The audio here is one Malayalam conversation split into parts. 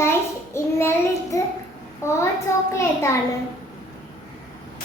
ഗൈസ് ഇന്നലെ ഇത് ഓ ചോക്ലേറ്റ് ആണ്.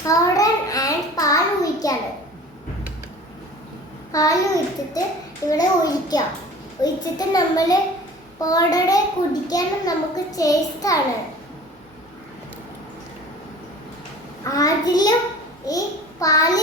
പൗഡർ ആൻഡ് പാൽ ഒഴിക്കാണ്. പാൽ ഒഴിച്ചിട്ട് ഇവിടെ ഒഴിക്കാം. ഒഴിച്ചിട്ട് നമ്മൾ പൗഡറെ കുടിക്കാനും നമുക്ക് ടേസ്റ്റ് ആണ്. ആദ്യം ഈ പാൽ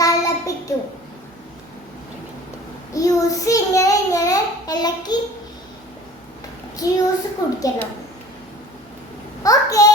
തിളപ്പിക്കും. ജ്യൂസ് ഇങ്ങനെ ഇങ്ങനെ ഇളക്കി ജ്യൂസ് കുടിക്കണം. ഓക്കെ.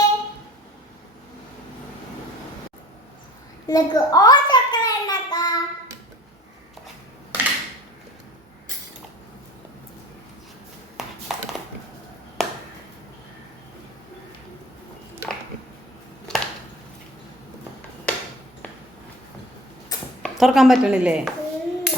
തുറക്കാൻ പറ്റണില്ലേ?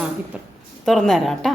ആ ഇപ്പം തുറന്നു തരാം കേട്ടാ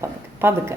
പതുക്കെ പതുക്കെ.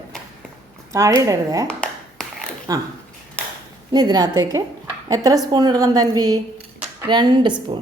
താഴെ ഇടരുതേ. ആ. ഇനി ഇതിനകത്തേക്ക് എത്ര സ്പൂൺ ഇടണം തൻവി? രണ്ട് സ്പൂൺ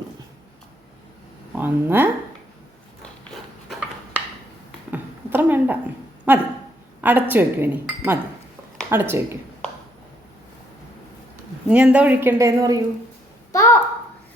ഒന്ന്. അത്ര വേണ്ട. മതി. അടച്ചു വയ്ക്കൂ ഇനി. മതി. അടച്ചു വയ്ക്കൂ ഇനി എന്താ ഒഴിക്കണ്ടേന്ന് പറയൂ?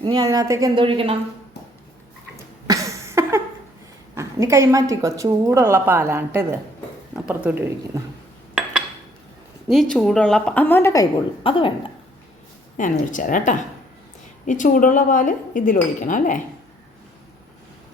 ഇനി അതിനകത്തേക്ക് എന്താ ഒഴിക്കണം? ആ ഇനി കൈമാറ്റിക്കോ ചൂടുള്ള പാലാണ് കേട്ടോ ഇത് അപ്പുറത്തോട്ട് ഒഴിക്കുന്നു ഈ ചൂടുള്ള അമ്മന്റെ കൈ കൊള്ളും അത് വേണ്ട. ഞാൻ ഒഴിച്ചു തരാം കേട്ടോ. ഈ ചൂടുള്ള പാൽ ഇതിലൊഴിക്കണം അല്ലേ?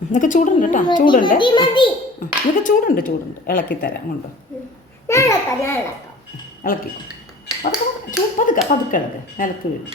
നിനക്ക് ചൂടുണ്ട് കേട്ടോ. ചൂടുണ്ട്. നിനക്ക് ചൂടുണ്ട് ചൂടുണ്ട്. ഇളക്കി തരാം കൊണ്ട്. ഇളക്കാം പതുക്കെ പതുക്കെ ഇളക്ക്. ഇളക്ക് വീഴും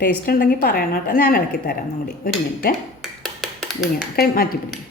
ടേസ്റ്റ് ഉണ്ടെങ്കിൽ പറയണം കേട്ടോ. ഞാൻ ഇളക്കി തരാം നമ്മുടെ ഒരു മിനിറ്റ്. ഇതിങ്ങനെ കൈ മാറ്റി പിടിക്കും.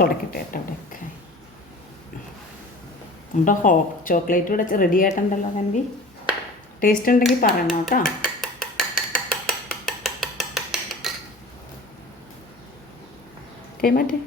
തുടക്കട്ടെ കേട്ടോ അവിടെയൊക്കെ നമ്മുടെ ഹോ ചോക്ലേറ്റ് ഇവിടെ റെഡി ആയിട്ടുണ്ടല്ലോ കൻവി ടേസ്റ്റ് ഉണ്ടെങ്കിൽ പറയണം കേട്ടോ കൈമാറ്റേ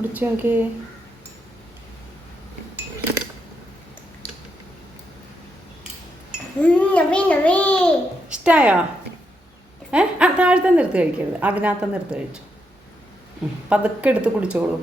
കുടിച്ചു നോക്കിയേ. ഇഷ്ടമായോ ഏ? ആ താഴത്തെ നിർത്ത് കഴിക്കരുത്. അതിനകത്ത് നിർത്ത് കഴിച്ചു. പതുക്കെ എടുത്ത് കുടിച്ചോളൂ.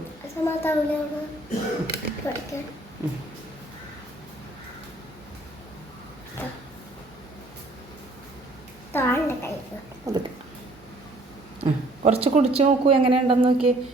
കുറച്ച് കുടിച്ചു നോക്കൂ. എങ്ങനെയുണ്ടെന്ന് നോക്കി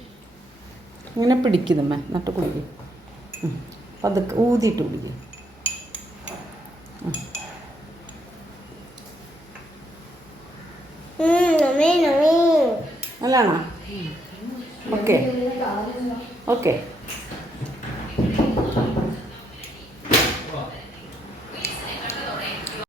ഇങ്ങനെ പിടിക്കുന്നമ്മേ നട്ട് കുടിക്കും പതുക്കെ ഊതിയിട്ട് കുടിക്കും നല്ലതാണോ? ഓക്കെ. ഓക്കെ.